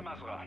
Al-Masra. Was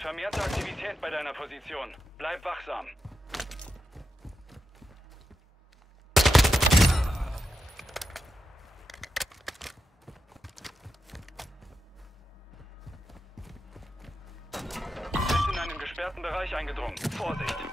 vermehrte Aktivität bei deiner Position. Bleib wachsam. Bist in einen gesperrten Bereich eingedrungen. Vorsicht!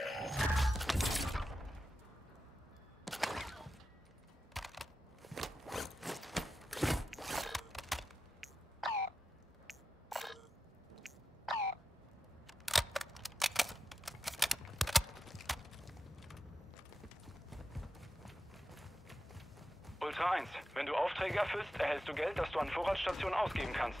Ultra 1, wenn du Aufträge erfüllst, erhältst du Geld, das du an Vorratsstationen ausgeben kannst.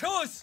Beschuss!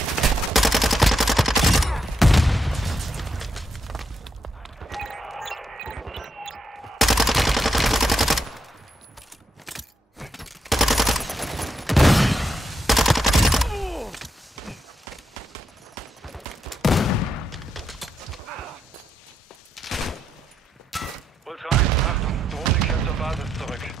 Zurück.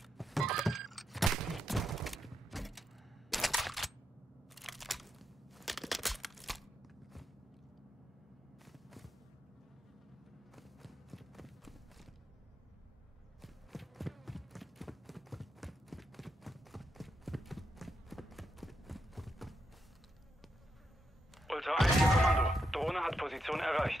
Drohne hat Position erreicht.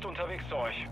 Ist unterwegs zu euch.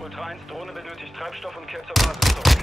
Ultra 1, Drohne benötigt Treibstoff und kehrt zur Basis zurück.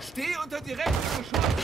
Steh unter direktem Beschuss!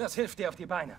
Das hilft dir auf die Beine.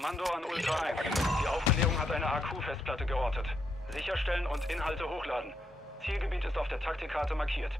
Kommando an Ultra 1. Die Aufklärung hat eine AQ-Festplatte geortet. Sicherstellen und Inhalte hochladen. Zielgebiet ist auf der Taktikkarte markiert.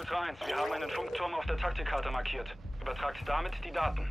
Ultra 1, wir haben einen Funkturm auf der Taktikkarte markiert. Übertragt damit die Daten.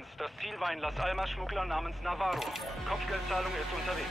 1, das Ziel war ein Las Almas-Schmuggler namens Navarro. Kopfgeldzahlung ist unterwegs.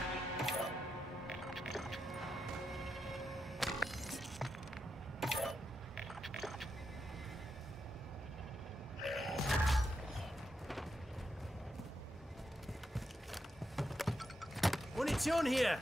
Munition hier!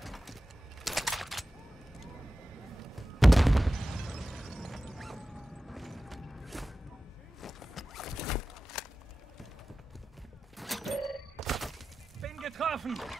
geworfen!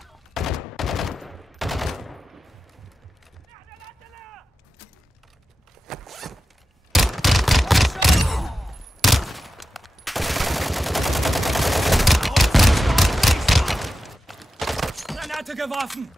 Geworfen!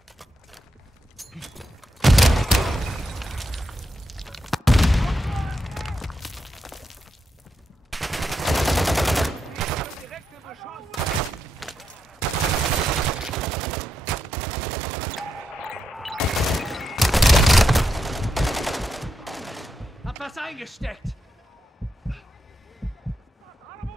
Hab was eingesteckt.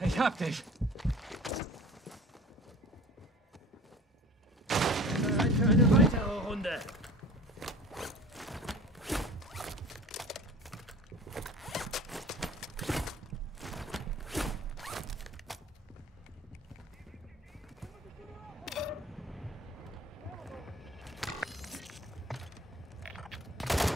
Ich hab dich!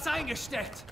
Was eingesteckt.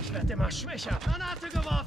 Ich werde immer schwächer. Granate geworfen.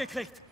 Hab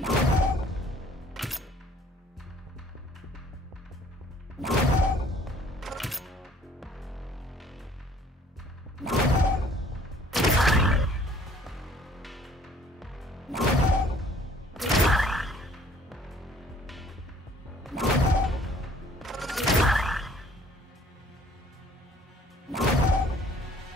you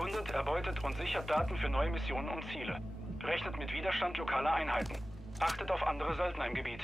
Erkundet, erbeutet und sichert Daten für neue Missionen und Ziele. Rechnet mit Widerstand lokaler Einheiten. Achtet auf andere Söldner im Gebiet.